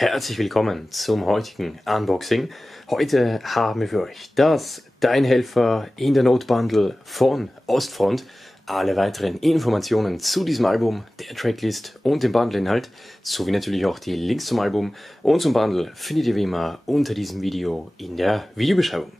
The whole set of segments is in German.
herzlich willkommen zum heutigen Unboxing. Heute haben wir für euch das Dein Helfer in der Note Bundle von Ostfront. Alle weiteren Informationen zu diesem Album, der Tracklist und dem Bundleinhalt, sowie natürlich auch die Links zum Album und zum Bundle findet ihr wie immer unter diesem Video in der Videobeschreibung.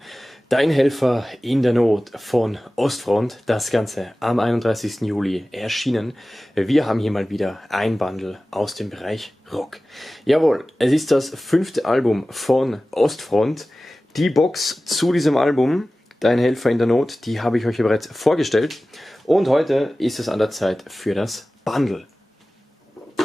Dein Helfer in der Not von Ostfront, das Ganze am 31. Juli erschienen. Wir haben hier mal wieder ein Bundle aus dem Bereich Rock. Jawohl, es ist das fünfte Album von Ostfront. Die Box zu diesem Album, Dein Helfer in der Not, die habe ich euch ja bereits vorgestellt. Und heute ist es an der Zeit für das Bundle.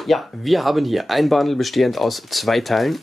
Ja, wir haben hier ein Bundle bestehend aus zwei Teilen.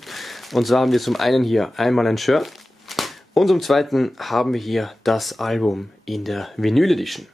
Und zwar haben wir zum einen hier einmal ein Shirt und zum zweiten haben wir hier das Album in der Vinyl Edition.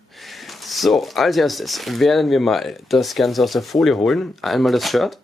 So, als erstes werden wir mal das Ganze aus der Folie holen. Einmal das Shirt.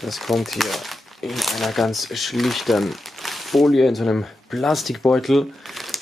Das kommt hier in einer ganz schlichten Folie, in so einem Plastikbeutel.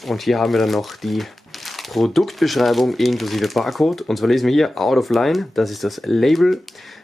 Und hier haben wir dann noch die Produktbeschreibung inklusive Barcode. Und zwar lesen wir hier Out of Line, das ist das Label.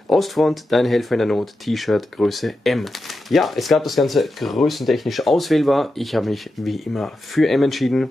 Ostfront, dein Helfer in der Not, T-Shirt Größe M. Ja, es gab das Ganze größentechnisch auswählbar. Ich habe mich wie immer für M entschieden.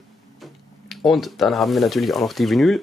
Und dann haben wir natürlich auch noch die Vinyl,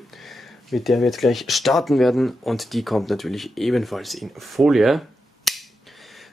mit der wir jetzt gleich starten werden. Und die kommt natürlich ebenfalls in Folie.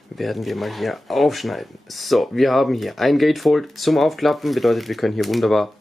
Werden wir mal hier aufschneiden. So, wir haben hier ein Gatefold zum Aufklappen. Bedeutet, wir können hier wunderbar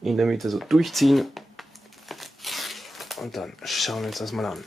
in der Mitte so durchziehen. Und dann schauen wir uns das mal an.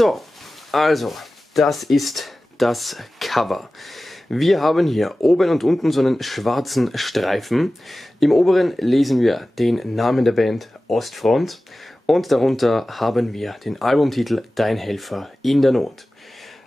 So, also, das ist das Cover. Wir haben hier oben und unten so einen schwarzen Streifen. Im oberen lesen wir den Namen der Band Ostfront und darunter haben wir den Albumtitel Dein Helfer in der Not.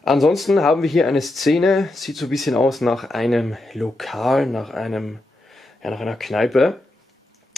Ansonsten haben wir hier eine Szene, sieht so ein bisschen aus nach einem Lokal, nach einem, ja, nach einer Kneipe.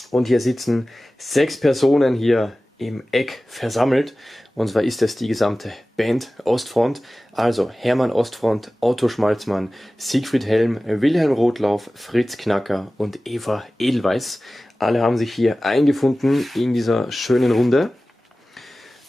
Und hier sitzen sechs Personen hier im Eck versammelt. Und zwar ist es die gesamte Band Ostfront, also Hermann Ostfront, Otto Schmalzmann, Siegfried Helm, Wilhelm Rotlauf, Fritz Knacker und Eva Edelweiß. Alle haben sich hier eingefunden in dieser schönen Runde.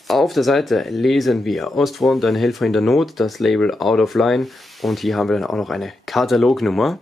Auf der Seite lesen wir Ostfront, ein Helfer in der Not, das Label Out of Line und hier haben wir dann auch noch eine Katalognummer.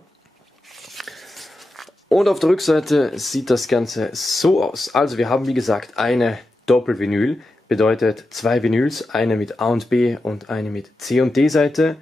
Und auf der Rückseite sieht das Ganze so aus. Also wir haben wie gesagt eine Doppelvinyl bedeutet zwei Vinyls, eine mit A und B und eine mit C und D Seite.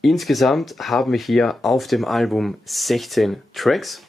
Insgesamt haben wir hier auf dem Album 16 Tracks.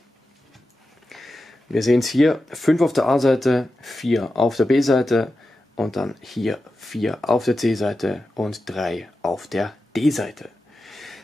Wir sehen es hier, 5 auf der A-Seite, 4 auf der B-Seite und dann hier 4 auf der C-Seite und 3 auf der D-Seite.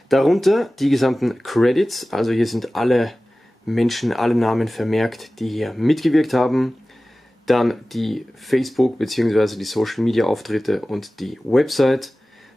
Darunter die gesamten Credits, also hier sind alle Menschen, alle Namen vermerkt, die hier mitgewirkt haben. Dann die Facebook- bzw. die Social Media Auftritte und die Website.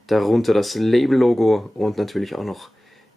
Darunter das Label-Logo und natürlich auch noch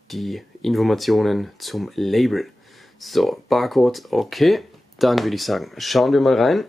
die Informationen zum Label. So, Barcode, okay. Dann würde ich sagen, schauen wir mal rein.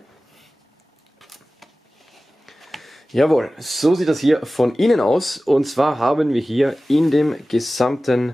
Jawohl, so sieht das hier von innen aus. Und zwar haben wir hier in dem gesamten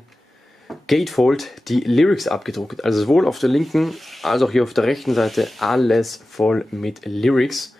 Gatefold die Lyrics abgedruckt. Also sowohl auf der linken als auch hier auf der rechten Seite alles voll mit Lyrics.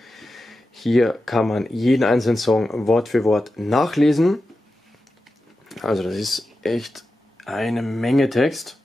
Hier kann man jeden einzelnen Song Wort für Wort nachlesen. Also das ist echt eine Menge Text.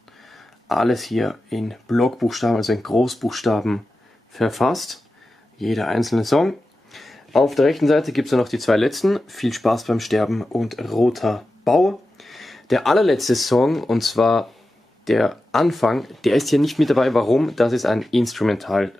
Alles hier in Blockbuchstaben, also in Großbuchstaben verfasst. Jeder einzelne Song. Auf der rechten Seite gibt es noch die zwei letzten. Viel Spaß beim Sterben und Roter Bau. Der allerletzte Song, und zwar der Anfang, der ist hier nicht mit dabei. Warum? Das ist ein Instrumental.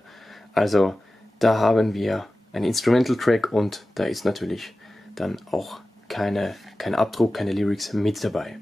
Also da haben wir ein Instrumental Track und da ist natürlich dann auch keine, kein Abdruck, keine Lyrics mit dabei.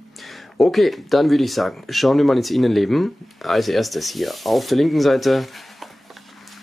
Okay, dann würde ich sagen, schauen wir mal ins Innenleben. Als erstes hier auf der linken Seite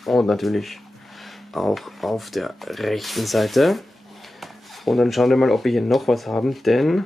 und natürlich auch auf der rechten Seite. Und dann schauen wir mal, ob wir hier noch was haben, denn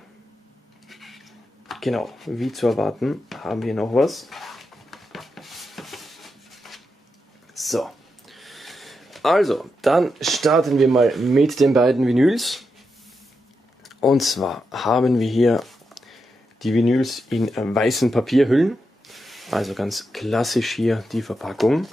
Genau, wie zu erwarten, haben wir noch was. So. Also, dann starten wir mal mit den beiden Vinyls. Und zwar haben wir hier die Vinyls in weißen Papierhüllen. Also ganz klassisch hier die Verpackung.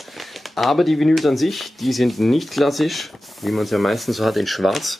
Aber die Vinyls an sich, die sind nicht klassisch, wie man es ja meistens so hat in schwarz,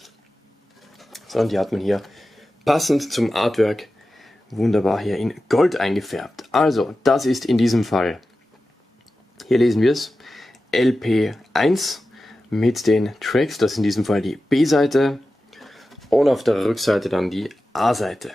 sondern die hat man hier passend zum Artwork wunderbar hier in Gold eingefärbt. Also, das ist in diesem Fall, hier lesen wir es, LP1 mit den Tracks, das ist in diesem Fall die B-Seite und auf der Rückseite dann die A-Seite.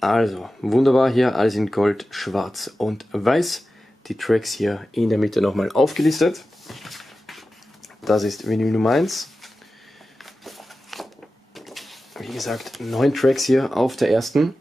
Also, wunderbar hier, alles in Gold, Schwarz und Weiß. Die Tracks hier in der Mitte nochmal aufgelistet. Das ist Vinyl Nummer 1. Wie gesagt, neun Tracks hier auf der ersten.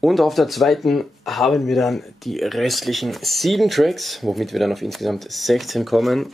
Und auf der zweiten haben wir dann die restlichen sieben Tracks, womit wir dann auf insgesamt 16 kommen.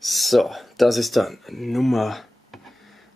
So, das ist dann Nummer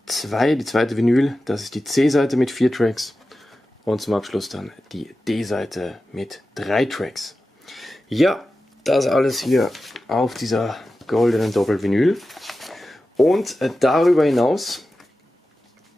2, die zweite Vinyl. Das ist die C-Seite mit vier Tracks. Und zum Abschluss dann die D-Seite mit drei Tracks. Ja, das alles hier auf dieser goldenen Doppelvinyl. Und darüber hinaus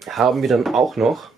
haben wir dann auch noch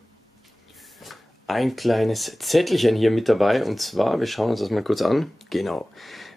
ein kleines Zettelchen hier mit dabei. Und zwar, wir schauen uns das mal kurz an. Genau.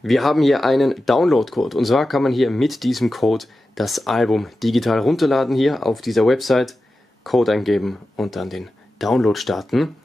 Wir haben hier einen Download-Code. Und zwar kann man hier mit diesem Code das Album digital runterladen hier auf dieser Website, Code eingeben und dann den Download starten.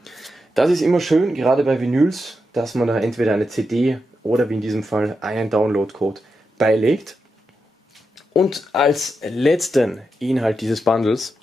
Das ist immer schön, gerade bei Vinyls, dass man da entweder eine CD oder wie in diesem Fall einen Download-Code beilegt. Und als letzten Inhalt dieses Bundles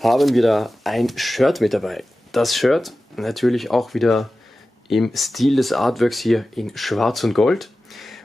haben wir da ein Shirt mit dabei. Das Shirt natürlich auch wieder im Stil des Artworks hier in Schwarz und Gold.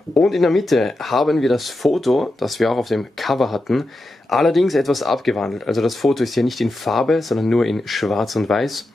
Und in der Mitte haben wir das Foto, das wir auch auf dem Cover hatten, allerdings etwas abgewandelt. Also das Foto ist hier nicht in Farbe, sondern nur in Schwarz und Weiß.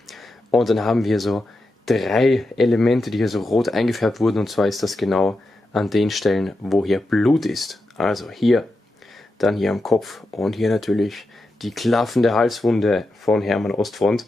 Und dann haben wir so drei Elemente, die hier so rot eingefärbt wurden. Und zwar ist das genau an den Stellen, wo hier Blut ist. Also hier, dann hier am Kopf und hier natürlich die klaffende Halswunde von Hermann Ostfront.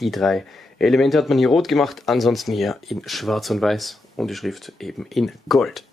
Die drei Elemente hat man hier rot gemacht, ansonsten hier in schwarz und weiß und die Schrift eben in Gold.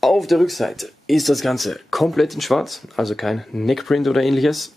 Auf der Rückseite ist das Ganze komplett in schwarz, also kein Neckprint oder ähnliches.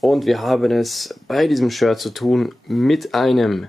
Und wir haben es bei diesem Shirt zu tun mit einem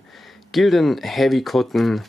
Gilden Heavy Cotton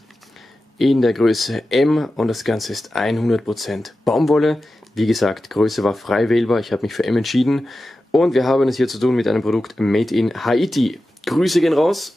in der Größe M und das Ganze ist 100% Baumwolle. Wie gesagt, Größe war frei wählbar, ich habe mich für M entschieden und wir haben es hier zu tun mit einem Produkt made in Haiti. Grüße gehen raus.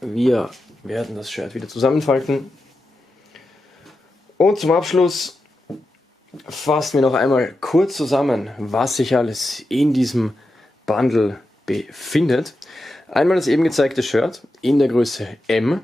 Wir werden das Shirt wieder zusammenfalten. Und zum Abschluss fassen wir noch einmal kurz zusammen, was sich alles in diesem Bundle befindet. Einmal das eben gezeigte Shirt in der Größe M.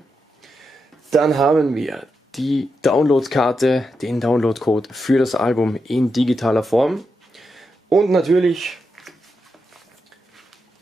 Dann haben wir die Downloadkarte, den Downloadcode für das Album in digitaler Form. Und natürlich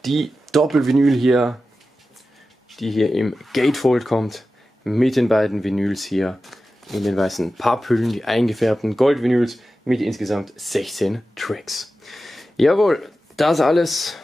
die Doppelvinyl hier, die hier im Gatefold kommt, mit den beiden Vinyls hier in den weißen Papphüllen, die eingefärbten Goldvinyls mit insgesamt 16 Tracks. Jawohl, das alles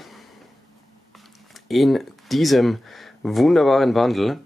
in diesem wunderbaren Wandel.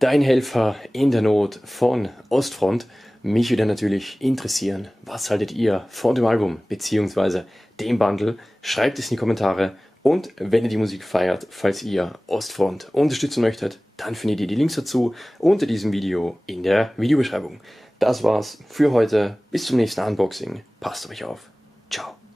Dein Helfer in der Not von Ostfront. Mich würde natürlich interessieren, was haltet ihr von dem Album bzw. dem Bundle? Schreibt es in die Kommentare und wenn ihr die Musik feiert, falls ihr Ostfront unterstützen möchtet, dann findet ihr die Links dazu unter diesem Video in der Videobeschreibung. Das war's für heute. Bis zum nächsten Unboxing. Passt auf euch auf. Ciao.